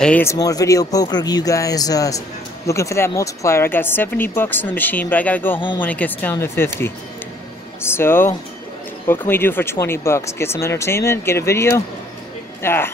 Hey, it's more video poker, you guys. Uh, looking for that multiplier. I got 70 bucks in the machine, but I gotta go home when it gets down to 50. So, what can we do for 20 bucks? Get some entertainment? Get a video? Ah.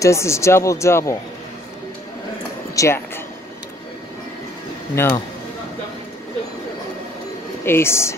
Does this double double? Jack. No. Ace.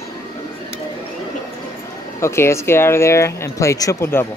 Okay, let's get out of there and play triple double.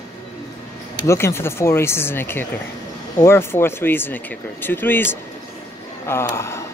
Looking for the four aces and a kicker. Or four threes and a kicker. Two threes. Ah.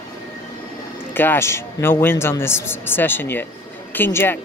Gosh, no wins on this session yet. King Jack.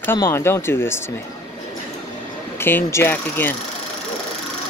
Come on, don't do this to me. King Jack again.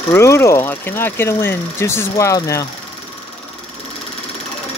Brutal. I cannot get a win. Deuce is wild now.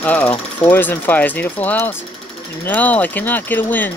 Uh-oh. Fours and fives. Need a full house? No, I cannot get a win.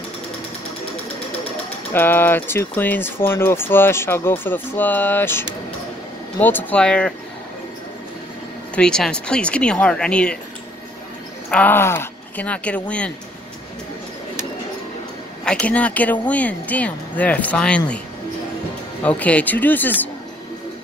Uh, two queens, four into a flush. I'll go for the flush. Multiplier. Three times. Please, give me a heart. I need it. Ah, I cannot get a win. I cannot get a win. Damn. There, finally. Okay, two deuces.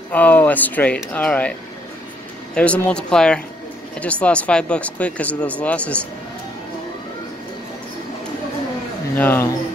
Oh, a straight. Alright. There's a multiplier. I just lost five bucks quick because of those losses. No.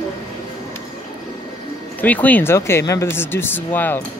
Three queens. Okay, remember this is deuces wild.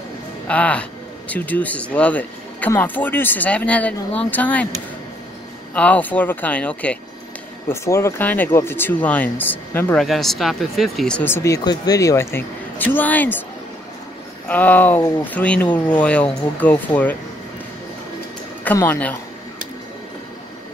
Ah, two deuces. Love it. Come on, four deuces. I haven't had that in a long time. Oh, four of a kind. Okay. With four of a kind, I go up to two lines. Remember, I gotta stop at 50, so this will be a quick video, I think. Two lines! Oh, three into a royal. We'll go for it. Come on now.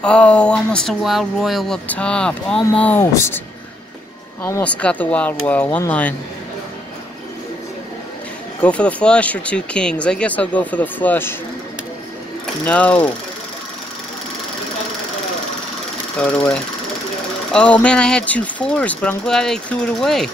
Oh, almost a wild royal up top. Almost. Almost got the wild royal. One line. Go for the flush or two kings? I guess I'll go for the flush. No. Throw it away. Oh man, I had two fours, but I'm glad I threw it away.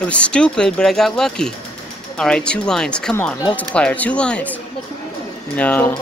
It was stupid, but I got lucky. Alright, two lines. Come on, multiplier. Two lines. No.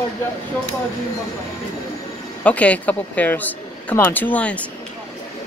Okay, a couple pairs. Come on, two lines.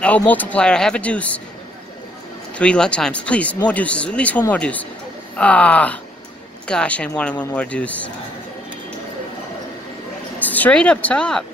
Oh, multiplier. I have a deuce. Three times. Please, more deuces. At least one more deuce. Ah, gosh, I wanted one more deuce. Straight up top.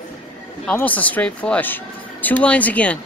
Almost a straight flush. Two lines again.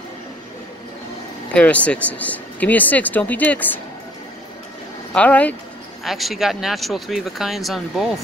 Pair of sixes. Give me a six, don't be dicks. Alright. I actually got natural three of a kinds on both.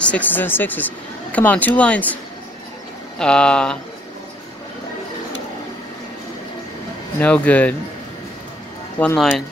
Sixes and sixes. Come on, two lines. Uh, no good. One line.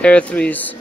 Pair of threes.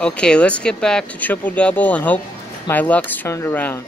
Okay, let's get back to triple double and hope my luck's turned around.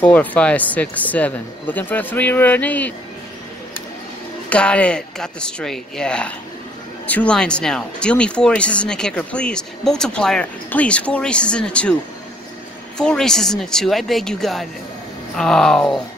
Four, five, six, seven. Looking for a three or an eight. Got it. Got the straight. Yeah. Two lines now. Deal me four aces and a kicker, please. Multiplier, please. Four aces and a two. Four aces and a two. I beg you, God. Oh.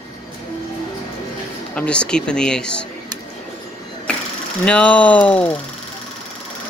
I'm just keeping the ace. No.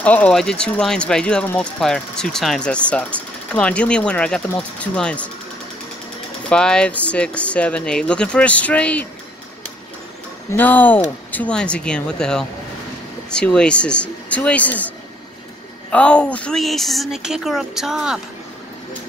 Uh-oh, I did two lines, but I do have a multiplier two times. That sucks. Come on, deal me a winner. I got the multi two lines. Five, six, seven, eight. Looking for a straight. No. Two lines again. What the hell? Two aces. Two aces. Oh, three aces and a kicker up top.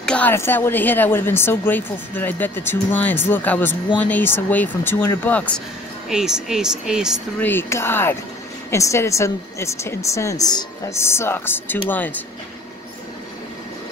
God, if that would have hit, I would have been so grateful that I bet the two lines. Look, I was one ace away from 200 bucks. Ace, ace, ace, three. God. Instead, it's it's 10 cents. That sucks. Two lines.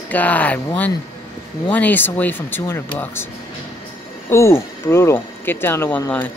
God, one one ace away from 200 bucks. Ooh, brutal. Get down to one line.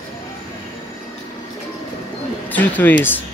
Two threes.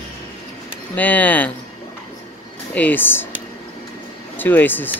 Man. Ace. Two aces.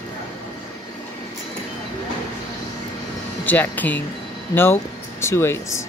Jack King. Nope. Two eights.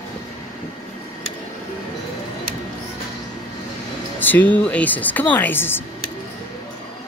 Two aces. Come on, aces.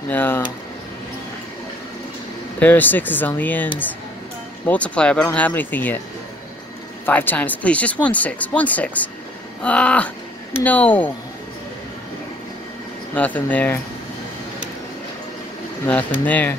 No. Pair of sixes on the ends. Multiplier, but I don't have anything yet. Five times, please. Just one six. One six. Ah, no. Nothing there. Nothing there.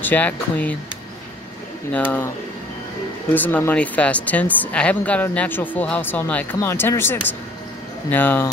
Jack, Queen. No. Losing my money fast. Ten. I haven't got a natural full house all night. Come on, ten or six. No.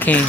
King.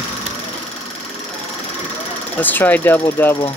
Let's try double double.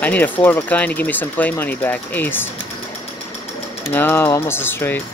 I need a four of a kind to give me some play money back. Ace. No, almost a straight.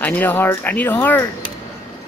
I need a heart. I need a heart.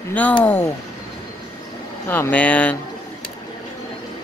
No. Oh, man.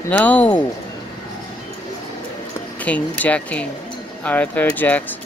No. King, Jack King. Alright, pair of jacks.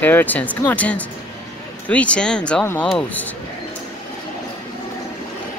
Pair of tens. Come on, tens. Three tens, almost.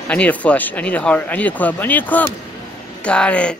I need a flush. I need a heart. I need a club. I need a club. Got it.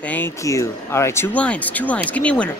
Thank you. Alright, two lines. Two lines. Give me a winner.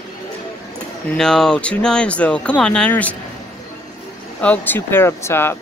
No, two nines, though. Come on, Niners. Oh, two pair up top.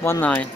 One line.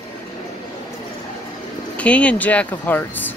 King and Jack of Hearts.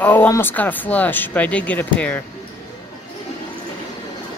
Oh, almost got a flush, but I did get a pair.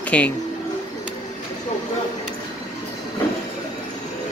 King.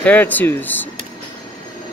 Pair of twos.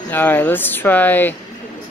Alright, let's try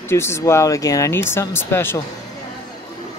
Deuces Wild again. I need something special.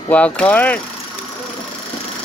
Wild card.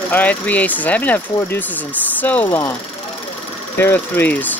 Alright, three aces. I haven't had four deuces in so long. Pair of threes.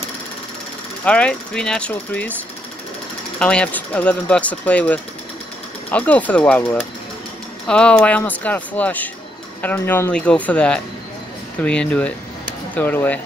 Alright, three natural threes. I only have 11 bucks to play with. I'll go for the Wild Royal. Oh, I almost got a flush. I don't normally go for that. Three into it. Throw it away.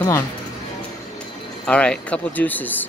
Come on. Alright, couple deuces.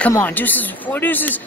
Come on, deuces, four deuces.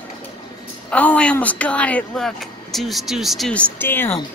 Oh, I almost got it. Look. Deuce, deuce, deuce. Damn.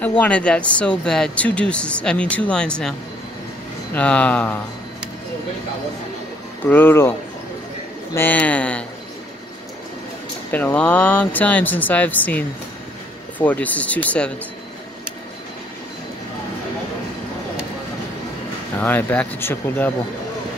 I wanted that so bad. Two deuces. I mean, two lines now. Ah. Brutal. Man. It's been a long time since I've seen four deuces, two sevens. Alright, back to triple double.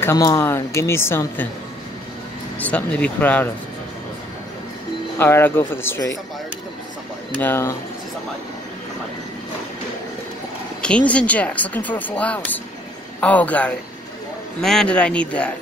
Come on, give me something. Something to be proud of. Alright, I'll go for the straight. No. Kings and Jacks, looking for a full house. Oh, got it. Man, did I need that.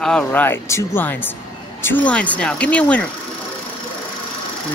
Alright, two lines. Two lines now. Give me a winner.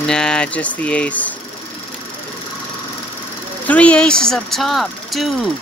Nah, just the ace. Three aces up top. Dude.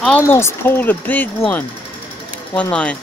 Almost pulled a big one. One line.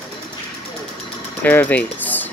Pair of eights.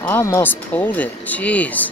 Almost pulled it. Jeez.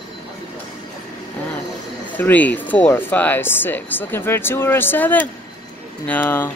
Three, four, five, six. Looking for a two or a seven? No.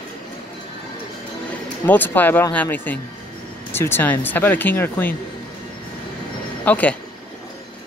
Multiply, but I don't have anything. Two times. How about a king or a queen? Okay.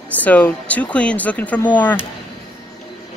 So, two queens, looking for more.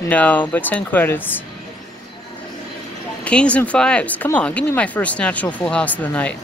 No, but 10 credits. Kings and fives. Come on, give me my first natural full house of the night.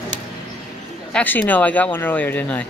Actually, no, I got one earlier, didn't I?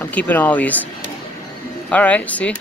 I'm keeping all these. Alright, see?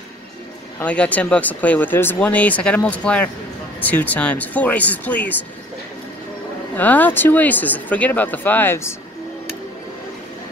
I only got 10 bucks to play with. There's one ace. I got a multiplier. Two times. Four aces, please. Ah, two aces. Forget about the fives.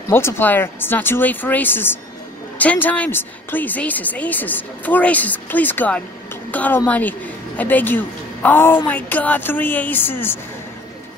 Multiplier. It's not too late for aces. Ten times. Please, aces, aces. Four aces. Please, God. God almighty. I beg you. Oh my god, three aces.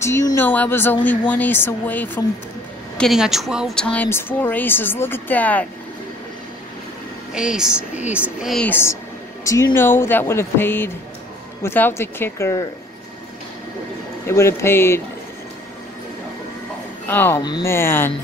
Do you know I was only one ace away from getting a 12 times four aces? Look at that. Ace, ace, ace. Do you know that would have paid, without the kicker, it would have paid, oh man.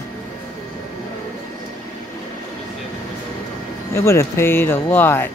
It would have paid a lot.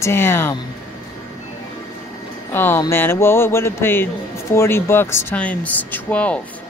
Damn. Oh man, well it would have paid 40 bucks times 12.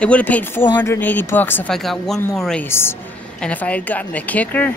It would have paid 480 bucks if I got one more ace. And if I had gotten the kicker,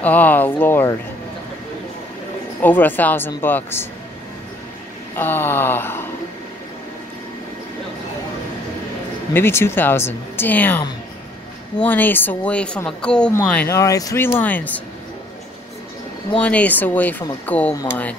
oh lord. Over a thousand bucks. Ah. Maybe 2,000. Damn. One ace away from a gold mine. Alright, three lines. One ace away from a gold mine.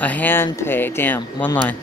A hand pay. Damn, one line.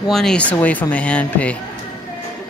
One ace away from a hand pay.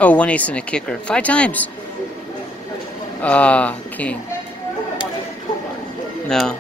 Oh, one ace and a kicker. Five times. Ah, uh, king. No.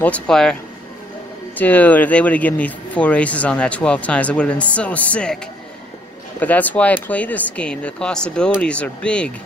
Multiplier. Dude, if they would have given me four aces on that 12 times, it would have been so sick. But that's why I play this game. The possibilities are big.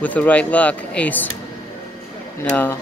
With the right luck. Ace. No.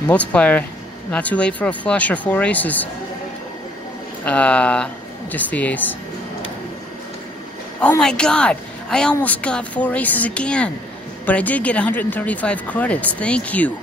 Multiplier. Not too late for a flush or four aces. Uh, Just the ace. Oh my god! I almost got four aces again. But I did get 135 credits. Thank you.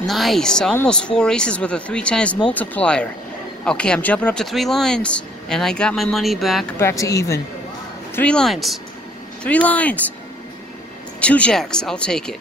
Nice. Almost four aces with a three times multiplier. Okay, I'm jumping up to three lines. And I got my money back, back to even. Three lines. Three lines. Two jacks. I'll take it.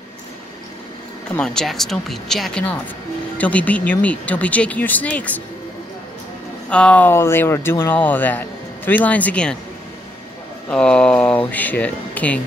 Come on, jacks. Don't be jacking off. Don't be beating your meat. Don't be jaking your snakes. Oh, they were doing all of that. Three lines again. Oh, shit. King.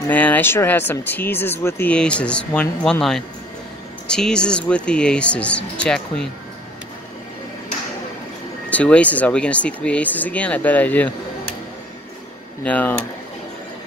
Man, I sure had some teases with the aces. One one line. Teases with the aces. Jack Queen. Two aces. Are we going to see three aces again? I bet I do. No.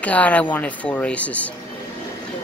God, I wanted four aces.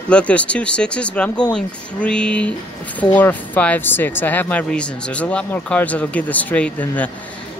Look, there's two sixes, but I'm going three, four, five, six. I have my reasons. There's a lot more cards that'll give the straight than the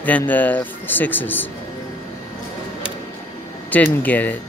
than the sixes. Didn't get it.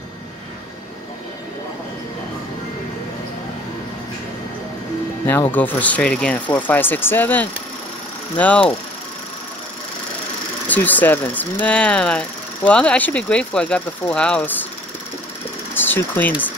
Now we'll go for a straight again. Four, five, six, seven. No. Two sevens. Man, I, well, I should be grateful I got the full house. It's two queens.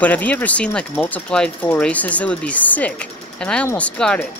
But have you ever seen like multiplied four aces? That would be sick. And I almost got it.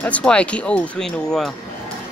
That's why I keep, oh, three into royal.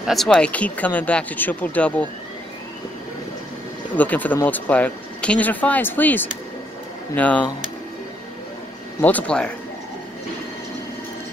That's why I keep coming back to triple double. Looking for the multiplier. Kings or fives, please. No. Multiplier.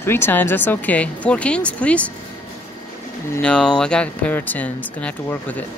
Three times, that's okay. Four kings, please? No, I got a pair of tens. Gonna have to work with it.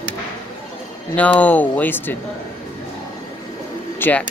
No, wasted. Jack.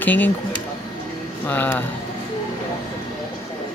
King and Uh,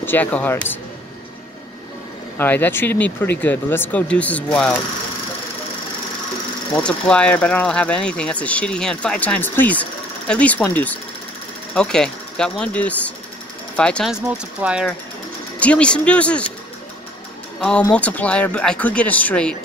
Jack of Hearts. Alright, that treated me pretty good, but let's go Deuces Wild. Multiplier, but I don't have anything. That's a shitty hand. Five times, please. At least one deuce. Okay, got one deuce. Five times multiplier. Deal me some deuces! Oh, multiplier, but I could get a straight.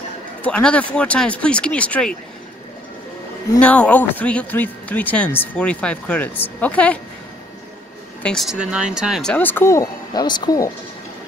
For another four times, please give me a straight. No, oh, three, three, three tens, 45 credits. Okay. Thanks to the nine times. That was cool. That was cool.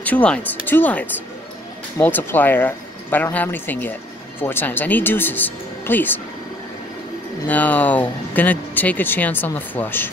Two lines, two lines. Multiplier, but I don't have anything yet. Four times. I need deuces. Please. No. Gonna take a chance on the flush.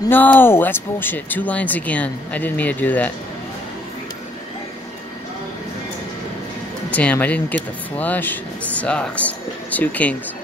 No, that's bullshit. Two lines again. I didn't mean to do that. Damn, I didn't get the flush. That sucks. Two kings.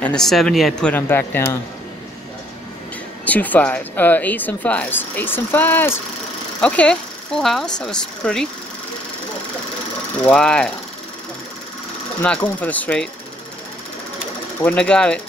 And the 70 I put, I'm back down. Two fives. Uh, eights and fives. Eight some fives. Okay, full house. That was pretty. Wow. I'm not going for the straight. Wouldn't have got it.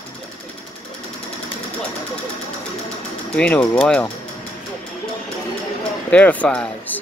Green or royal. Pair of fives.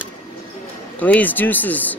Please, deuces.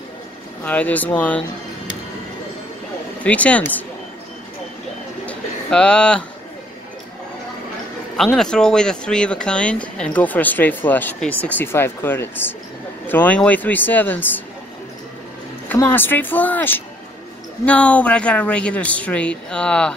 Alright, there's one. Three tens. Uh, I'm gonna throw away the three of a kind and go for a straight flush. Pay 65 credits. Throwing away three sevens. Come on, straight flush! No, but I got a regular straight. Uh,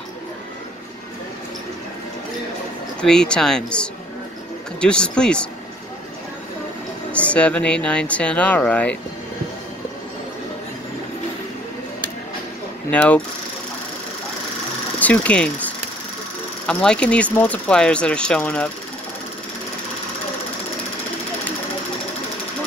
three times. Deuces, please. Seven, eight, nine, ten. All right. Nope. Two kings. I'm liking these multipliers that are showing up.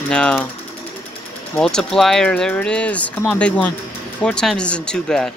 No. Multiplier, there it is. Come on, big one. Four times isn't too bad.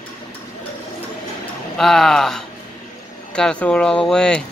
Ah. Gotta throw it all away.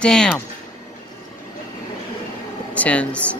Damn tens.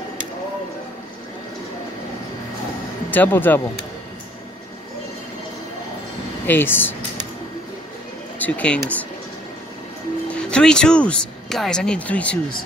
Double double. Ace. Two kings. Three twos! Guys, I need three twos.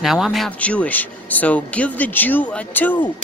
Now I'm half Jewish, so give the Jew a two.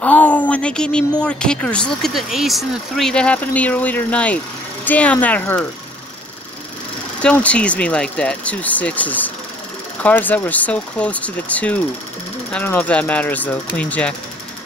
Oh, and they gave me more kickers. Look at the ace and the three. That happened to me earlier tonight. Damn, that hurt. Don't tease me like that. Two sixes. Cards that were so close to the two. I don't know if that matters though. Queen Jack.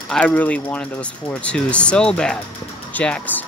I really wanted those four twos so bad. Jacks.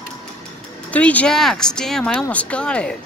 Three jacks! Damn, I almost got it.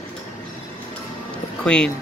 Queen.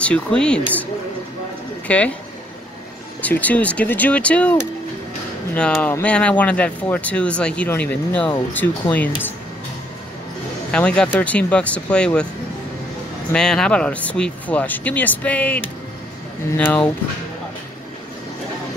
Two queens. Okay. Two twos, give the Jew a two. No, man, I wanted that four twos like you don't even know. Two queens. I only got 13 bucks to play with. Man, how about a sweet flush? Give me a spade. Nope.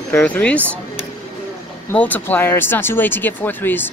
Pair of threes. Multiplier. It's not too late to get four threes.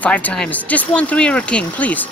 Five times. Just one three or a king, please.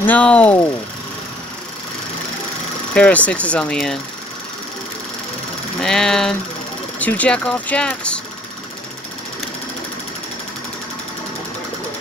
No. Pair of sixes on the end. Man. Two jack off jacks.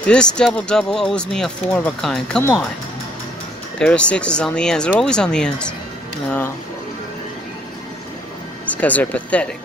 This double double owes me a four of a kind. Come on. Pair of sixes on the ends. They're always on the ends. No. It's because they're pathetic.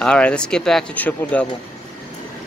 Alright, let's get back to triple double.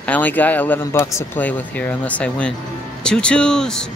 I only got 11 bucks to play with here unless I win. Two twos.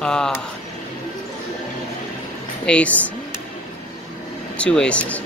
Ah. Ace. Two aces.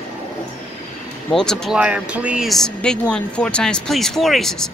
Multiplier, please. Big one, four times. Please, four aces.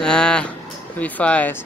Ah, three fives.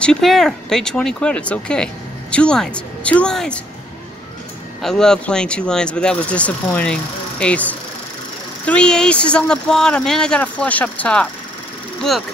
Two pair. Paid 20 credits. Okay. Two lines. Two lines. I love playing two lines, but that was disappointing. Ace. Three aces on the bottom, and I got a flush up top. Look.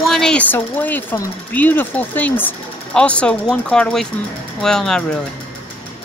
One ace away from beautiful things. Also, one card away from, well, not really.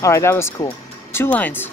Alright, that was cool. Two lines.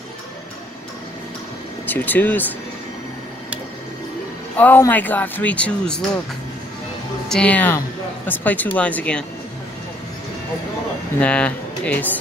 Two twos. Oh my god, three twos, look. Damn. Let's play two lines again. Nah, ace.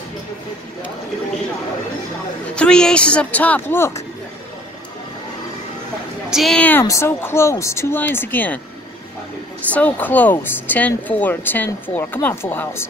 Three aces up top, look. Damn, so close. Two lines again. So close. 10 4, 10 4. Come on, full house.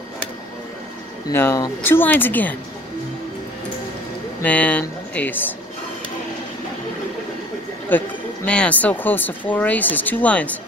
No. Two lines again. Man, ace. Look, man, so close to four aces. Two lines.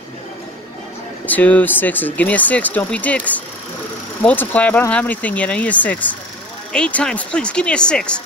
Two sixes. Give me a six. Don't be dicks. Multiplier, but I don't have anything yet. I need a six. Eight times, please. Give me a six.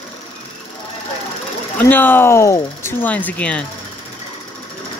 No! Two lines again.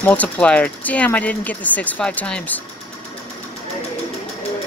Multiplier. Damn, I didn't get the six five times.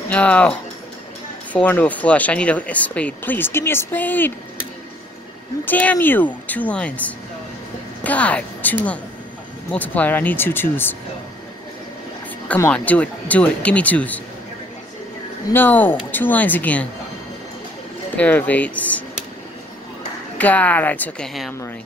No. Four into a flush. I need a, a spade. Please, give me a spade. Damn you! Two lines. God, two lines. Multiplier, I need two twos. Come on, do it, do it. Give me twos. No, two lines again. Pair of eights. God, I took a hammering.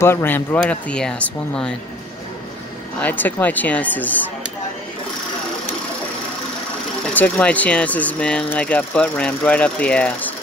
Butt rammed right up the ass, one line. I took my chances. I took my chances, man, and I got butt rammed right up the ass.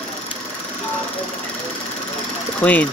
Queen.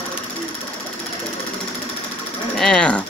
Yeah.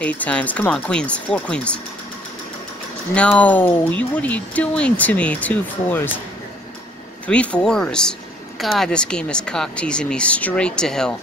Eight times. Come on, queens. Four queens. No, you. What are you doing to me? Two fours. Three fours. God, this game is cock teasing me straight to hell.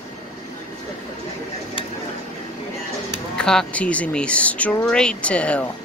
Cock teasing me straight to hell.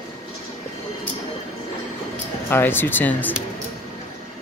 Alright, two tens.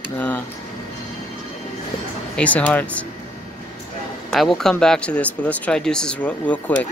Nah. Ace of hearts. I will come back to this, but let's try deuces real, real quick.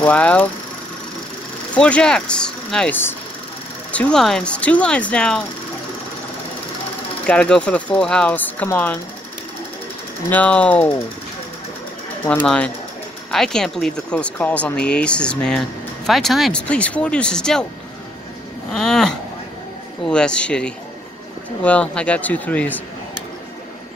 Wild. Four jacks. Nice. Two lines. Two lines now. Gotta go for the full house. Come on. No. One line. I can't believe the close calls on the aces, man. Five times, please. Four deuces dealt. Ah. Oh, that's shitty. Well, I got two threes.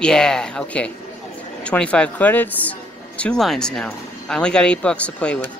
Yeah, okay. 25 credits, two lines now. I only got eight bucks to play with.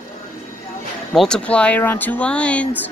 Multiplier on two lines.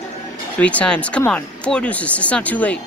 Three times. Come on, four deuces. It's not too late.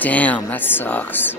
Damn, that sucks.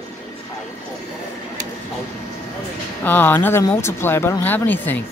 Oh, another multiplier, but I don't have anything.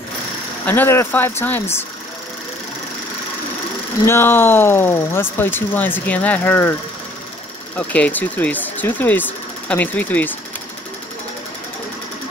Another five times. No, let's play two lines again. That hurt. Okay, two threes. Two threes. I mean, three threes.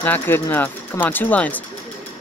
Not good enough. Come on, two lines.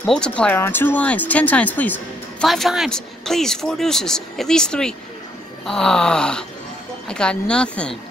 Multiplier on two lines. Ten times, please. Five times. Please, four deuces. At least three. Ah, oh, I got nothing.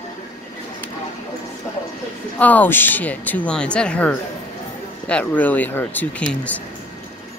Oh, shit. Two lines. That hurt. That really hurt. Two kings.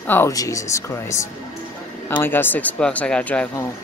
Oh, Jesus Christ. I only got six bucks. I gotta drive home.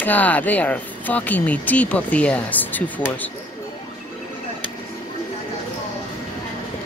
God, they are fucking me deep up the ass. Two fours.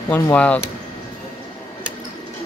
One wild.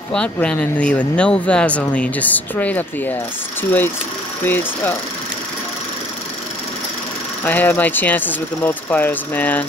Butt ramming me with no Vaseline, just straight up the ass. Two eights, three eights, oh. I had my chances with the multipliers, man.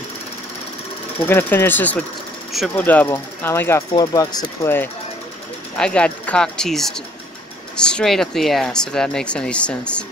We're gonna finish this with triple double. I only got four bucks to play. I got cock teased straight up the ass, if that makes any sense.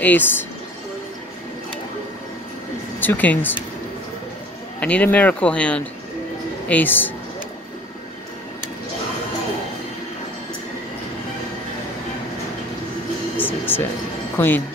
Ace. Two kings. I need a miracle hand. Ace. Six, seven. Queen.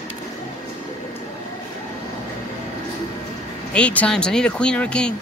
Eight times. I need a queen or a king.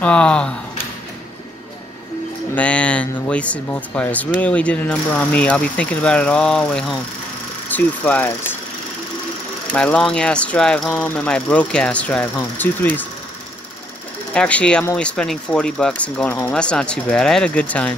Oh. Man, the wasted multipliers really did a number on me. I'll be thinking about it all the way home. Two fives. My long ass drive home and my broke ass drive home. Two threes. Actually, I'm only spending 40 bucks and going home. That's not too bad. I had a good time.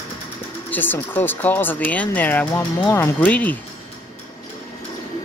Just some close calls at the end there. I want more. I'm greedy.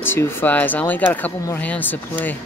Two fives. I only got a couple more hands to play.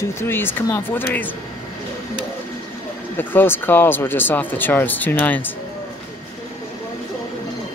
Two threes. Come on, four threes. The close calls were just off the charts. Two nines.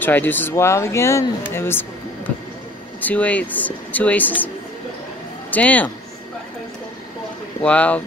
Try deuces wild again. It was two eights, two aces. Damn. Wild.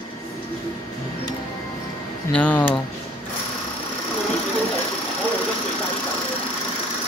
No.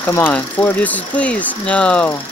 Come on. Four deuces, please. No.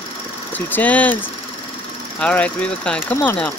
Two tens. All right, three of a kind. Come on now.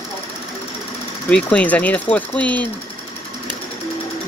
Three queens. I need a fourth queen.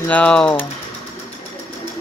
No.